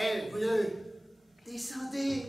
Elle bleue, descendez.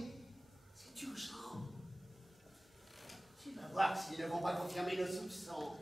C'est urgent. Tu vas voir s'ils ne vont pas confirmer nos soupçons.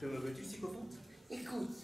Que me veux-tu, sycophante Écoute.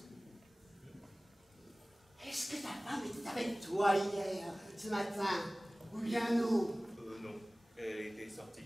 Est-ce que ta femme était avec toi hier, ce matin? Ou bien non Euh, non. Elle était sortie.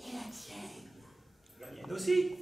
Et la tienne La mienne aussi.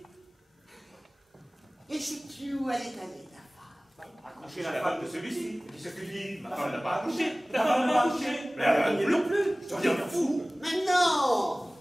Et sais-tu où elle est allée, ta femme? Accoucher la femme de celui-ci. Et qu'est-ce que tu dis Ma femme n'a pas accouché. Ta femme n'a pas accouché. Mais mienne non plus. Je deviens fou. Mais non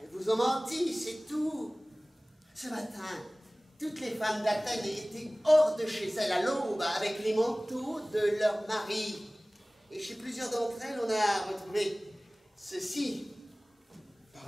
Elles vous ont menti, c'est tout. Ce matin, toutes les femmes d'Athènes étaient hors de chez elles à l'aube avec les manteaux de leurs maris. Et chez plusieurs d'entre elles, on a retrouvé ceci.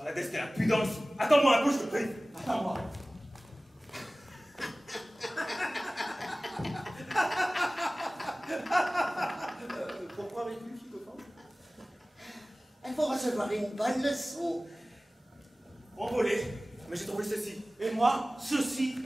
La destinée impudence. Attends-moi un peu, je te prie. Attends-moi. Euh, pourquoi ris-tu, sycophante Elles vont recevoir une bonne leçon. Envolé. Mais j'ai trouvé ceci. Et moi, ceci.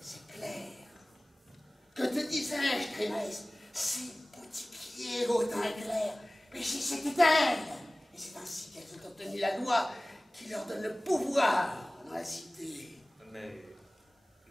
C'est clair. Que te disais-je, Trémès Ces boutiquiers au teint clair. Mais si c'était elles Et c'est ainsi qu'elles ont obtenu la loi qui leur donne le pouvoir dans la cité. Mais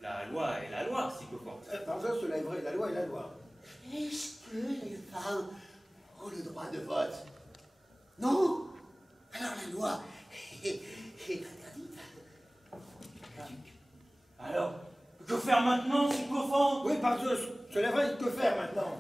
la loi est la loi, sycophante. Euh, Par cela est vrai, la loi est la loi. Est-ce que les femmes ont le droit de vote? Non? Alors la loi est, est interdite. Alors, que faire maintenant, sycophante Oui, par Zeus, cela est vrai, que faire maintenant?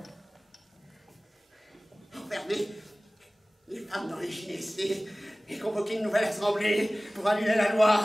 Enfermer les femmes dans les gynécées et convoquer une nouvelle assemblée pour annuler la loi.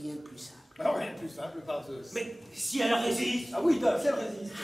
Rien de plus simple. Alors, rien de plus simple, par Zeus. Mais si elle résiste Ah oui, Dove, elle résiste.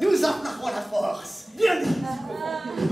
Nous emploierons la force. Bien dit.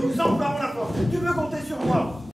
Nous emploierons